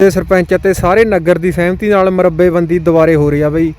ਤੇ ਸਰਪੰਚ ਅਤੇ ਸਾਰੇ ਨਗਰ ਦੀ ਸਹਿਮਤੀ ਨਾਲ ਮਰੱਬੇਬੰਦੀ ਦੁਬਾਰੇ ਹੋ ਰਹੀ ਆ ਬਈ।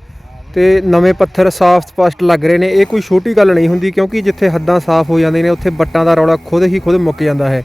ਤੇ ਨਵੇਂ ਪੱਥਰ ਸਾਫ਼ ਸਪਸ਼ਟ ਲੱਗ ਰਹੇ ਨੇ। ਇਹ ਕੋਈ ਛੋਟੀ ਗੱਲ ਨਹੀਂ ਹੁੰਦੀ ਕਿਉਂਕਿ ਜਿੱਥੇ ਹੱਦਾਂ ਸਾਫ਼ ਹੋ ਜਾਂਦੇ ਨੇ, ਉੱਥੇ ਬੱਟਾਂ ਦਾ ਰੌਲਾ ਖੁਦ ਹੀ ਖੁਦ ਮੁੱਕ ਜਾਂਦਾ ਹੈ।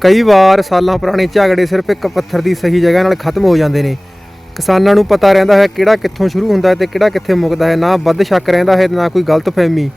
ਕਈ ਵਾਰ ਸਾਲਾਂ ਪੁਰਾਣੇ ਝਗੜੇ ਸਿਰਫ ਇੱਕ ਪੱਥਰ ਦੀ ਸਹੀ ਜਗ੍ਹਾ ਨਾਲ ਖਤਮ ਹੋ ਜਾਂਦੇ ਨੇ। ਕਿਸਾਨਾਂ ਨੂੰ ਪਤਾ ਰਹਿੰਦਾ ਹੈ ਕਿਹੜਾ ਕਿੱਥੋਂ ਸ਼ੁਰੂ ਹੁੰਦਾ ਹੈ ਤੇ ਕਿਹੜਾ ਕਿੱਥੇ ਮੁੱਕਦਾ ਹੈ। ਨਾ ਵੱਧ ਸ਼ੱਕ ਰਹਿੰਦਾ ਹੈ ਤੇ ਨਾ ਕੋਈ ਗਲਤਫਹਿਮੀ।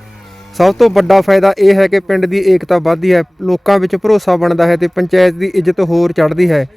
ਸਭ ਤੋਂ ਵੱਡਾ ਫਾਇਦਾ ਇਹ ਹੈ ਕਿ ਪਿੰਡ ਦੀ ਏਕਤਾ ਵੱਧਦੀ ਹੈ, ਲੋਕਾਂ ਵਿੱਚ ਭਰੋਸਾ ਬਣਦਾ ਹੈ ਤੇ ਪੰਚਾਇਤ ਦੀ ਇੱਜ਼ਤ ਹੋਰ ਚੜ੍ਹਦੀ ਹੈ।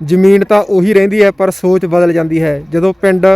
ਜ਼ਮੀਨ ਤਾਂ ਉਹੀ ਰਹਿੰਦੀ ਹੈ, ਪਰ ਸੋਚ ਬਦਲ ਜਾਂਦੀ ਹੈ। ਜਦੋਂ ਪਿੰਡ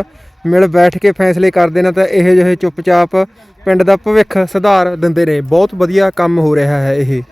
ਮਿਲ ਬੈਠ ਕੇ ਫੈਸਲੇ ਕਰਦੇ ਨੇ ਤਾਂ ਇਹੋ ਜਿਹੇ ਚੁੱਪਚਾਪ ਪਿੰਡ ਦਾ ਭਵਿੱਖ ਸੁਧਾਰ ਦਿੰਦੇ ਨੇ। ਬਹੁਤ ਵਧੀਆ ਕੰਮ ਹੋ ਰਿਹਾ ਹੈ ਇਹ।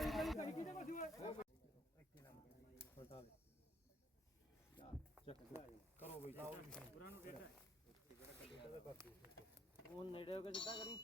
ਉਹ ਨੇੜੇ ਹੋ ਕੇ ਸਿੱਧਾ ਕਰੀ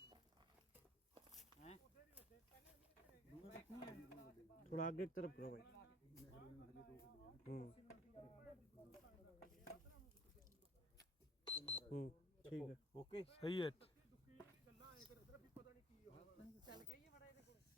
ਹੈ ਥੋੜਾ ਅੱਗੇ ਤਰਫ ਕਰੋ ਹੂੰ। ਹੂੰ ਠੀਕ ਹੈ। ਓਕੇ? ਸਹੀ ਹੈ।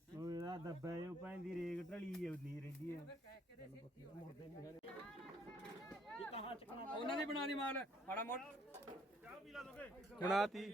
ਉਹ ਇਹਦਾ ਦੱਬਾ ਜੋ ਪੈਂਦੀ ਰੇਗ ਢਲੀ ਜਾਂਦੀ ਰਹਿੰਦੀ ਹੈ ਮੁਰਦੇ ਨਹੀਂ ਗਾਣੇ ਇਹ ਕਹਾਂ ਚਕਣਾ ਉਹਨਾਂ ਦੀ ਬਣਾਣੀ ਮਾਲ ਮਾੜਾ ਮੋਟ ਚਾਹ ਪੀ ਲਾ ਦੋਗੇ ਬਣਾਤੀ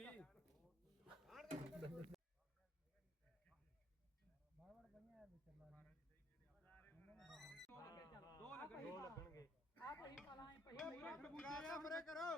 ਦੋ ਲੱਗਣਗੇ ਆ ਭਈ ਪਲਾਂ ਭਈ ਪੂਰਾ ਕਰੋ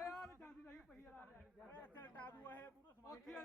ਗਿਆ ਜੀ ਦਾ ਏਰੀਆ ਟੱਬੇ ਤੇ ਓਏ ਆਏ ਆ ਹੁਣ ਉੱਥੇ ਜਾ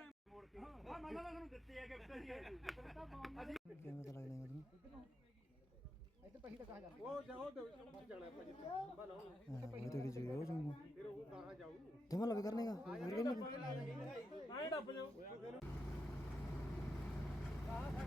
ਸਿੱਧੀ ਉਹ ਹੱਦਾਂ ਕੀ ਮੁਰੇ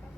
ਉਹ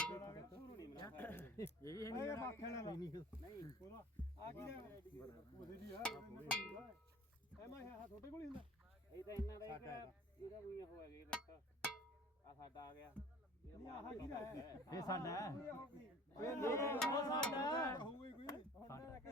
ਇਹ ਸਾਡਾ ਹੈ।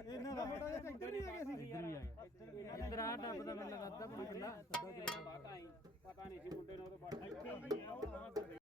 ਇਹਨਾਂ ਦਾ ਮੋਟਾ ਜਿਹਾ ਟਰੈਕਟਰ ਨਹੀਂ। ਹੈਗੇ ਸੀ। ਇੱਧਰ ਆ ਡੱਬ ਦਾ ਮੈਨੂੰ ਲੱਗਦਾ ਬੜਾ ਕਿੱਲਾ ਪਤਾ ਨਹੀਂ ਸੀ ਮੁੰਡੇ ਨੂੰ ਉਹ ਤੋਂ।